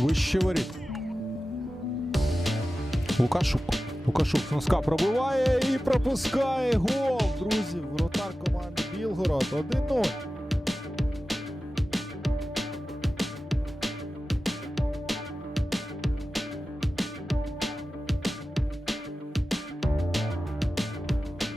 Вище воріт. Лукашук. Лукашук з носка пробиває і пропускає гол. Друзі, воротар команди Білгород 1-0.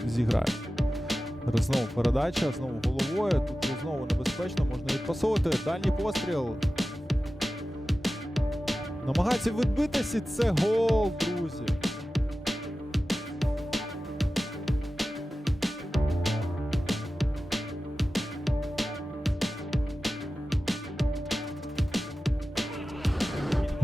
Зіграє. Знову передача, знову головою. Тут знову небезпечно, можна відпасовувати. Дальній постріл. Намагається відбитися, і це гол, друзі.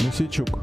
Мусічук.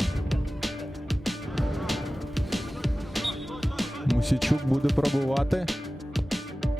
Мусічук буде пробивати.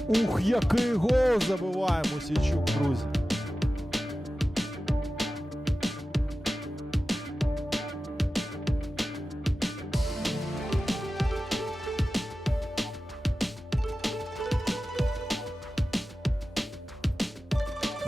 Ух, який гол забиває Мусічук, друзі.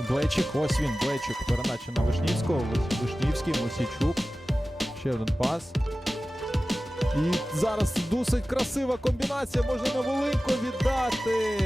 Блейчик, ось він, Блейчик, передача на Вишнівського, Вишнівський, Мосійчук. Ще один пас. І зараз досить красива комбінація, можна на Волинько віддати.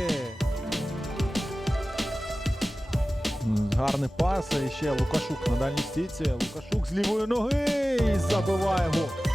Гарний пас, і ще Лукашук на дальній стійці. Лукашук з лівої ноги і забиває гол.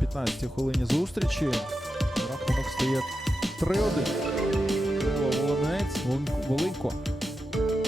15-й хвилині зустрічі. Рахунок стає 3-1. Волонець, Волинько.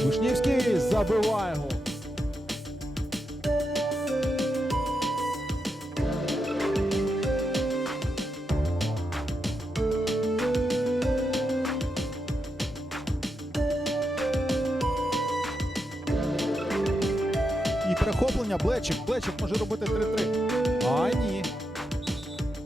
Вишнівський забиває гол. І перехоплення Блечик. Блечик може робити 3-3. А ні.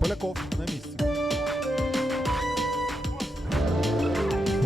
Поляков на місці.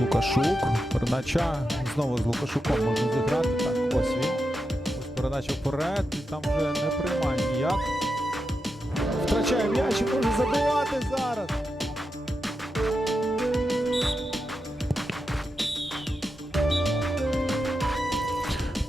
Лукашук. Передача. Знову з Лукашуком можна зіграти. Так, ось він. Ось передача вперед. І там вже не приймає ніяк. Втрачає м'яч і може забивати зараз.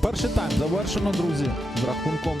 Перший тайм завершено, друзі, з рахунком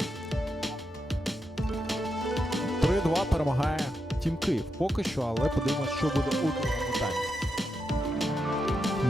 3-2 перемагає Тім Київ. Поки що, але подивимось, що буде у другому таймі.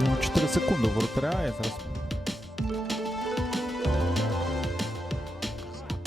Ну, 4 секунди воротаря і зараз.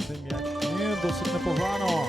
Цей м'яч. Ні, досить непогано.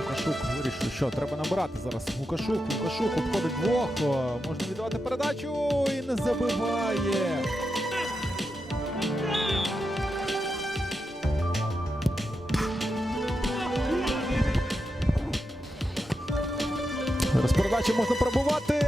Лукашук вирішив, що треба набирати зараз. Лукашук, Лукашук обходить двох. Можна віддавати передачу і не забиває. Зараз передачу можна пробувати.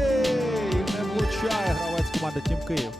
І не влучає гравець команди Тім Київ.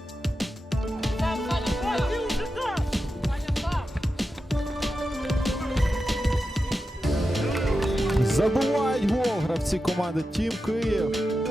Забувають гол гравці команди Тім Київ.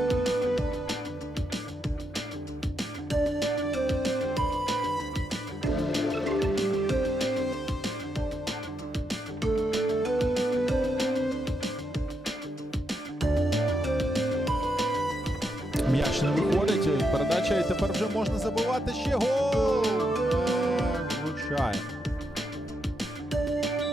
Передача, і тепер вже можна забивати ще гол.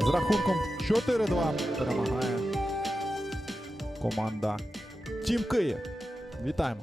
З рахунком 4-2 перемагає команда Тім Київ. Вітаємо.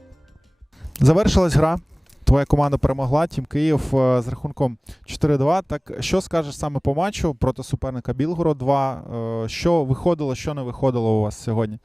Завершилась гра. твоя команда перемогла. Тім Київ е, з рахунком 4-2. Так що скажеш саме по матчу проти суперника Білгород 2? Е, Що виходило, що не виходило у вас сьогодні?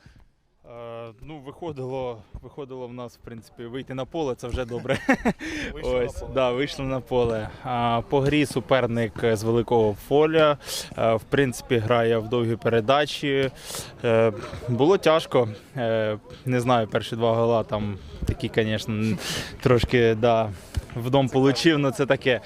Е, Ну, виходило, виходило в нас, в принципі, вийти на поле, це вже добре. Ось, да, вийшли на поле. А, по грі суперник з великого поля. А, В принципі, грає в довгі передачі. Е, Було тяжко. Е, Не знаю, перші два гола там такі, звісно, трошки да, вдом получив, ну це таке.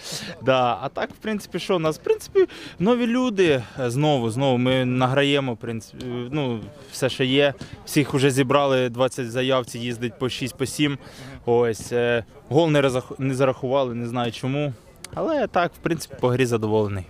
Да. А так, в принципі, що у нас? В принципі, нові люди. Е, Знову, знову ми награємо, в принципі, е, ну, все, що є. Всіх вже зібрали 20 заявці, їздить по 6 по 7. Ось. е, Гол не, розрах- не зарахували, не знаю чому. Але так, в принципі, по грі задоволений.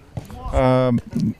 Е,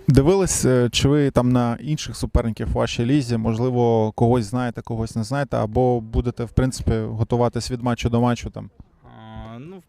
Дивились, чи ви там на інших суперників в вашій лізі, можливо, когось знаєте, когось не знаєте, або будете, в принципі, готуватись від матчу до матчу там.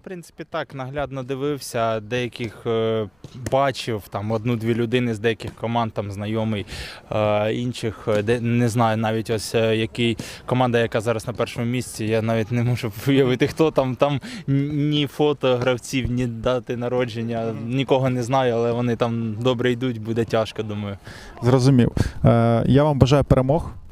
В принципі, так, наглядно дивився, деяких е, бачив, там одну-дві людини з деяких команд, там знайомий, е, інших, е, де не знаю навіть ось е, який команда, яка зараз на першому місці. Я навіть не можу уявити, хто там. Там ні фото гравців, ні дати народження, нікого не знаю, але вони там добре йдуть, буде тяжко, думаю. Зрозумів. Е, Я вам бажаю перемог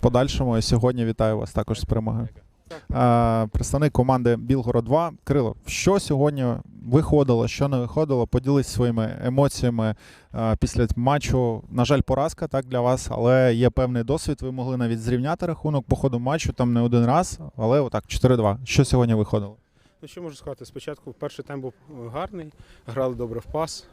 подальшому. І сьогодні вітаю вас також з перемогою. Е, Представник команди Білгород 2. Крило, що сьогодні виходило, що не виходило? Поділись своїми емоціями е, після матчу. На жаль, поразка так для вас, але є певний досвід. Ви могли навіть зрівняти рахунок по ходу матчу там не один раз, але отак 4-2. Що сьогодні виходило? Ну, що можу сказати? Спочатку перший тайм був гарний, грали добре в пас,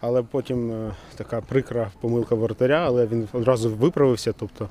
але потім е, така прикра помилка воротаря, але він одразу виправився. Тобто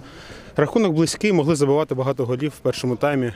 рахунок близький, могли забивати багато голів в першому таймі.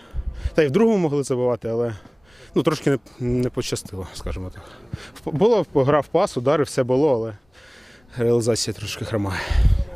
Та й в другому могли забивати, але ну, трошки не, не пощастило, скажімо так. Було гра в пас, удари, все було, але реалізація трошки хромає.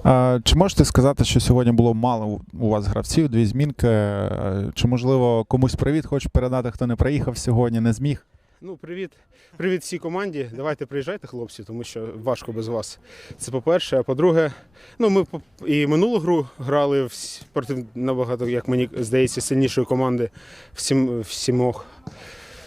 Е, Чи можете сказати, що сьогодні було мало у- у вас гравців, дві змінки? Е, Чи можливо комусь привіт хочеш передати, хто не приїхав сьогодні, не зміг? Ну, привіт. Привіт всій команді. Давайте приїжджайте, хлопці, тому що важко без вас. Це по-перше. А по-друге, ну ми і минулу гру грали всі- проти набагато, як мені здається, сильнішої команди всім, всімох.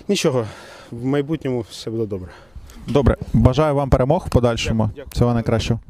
Нічого, в майбутньому все буде добре. Добре, бажаю вам перемог в подальшому. Дякую, дякую. Всього найкращого.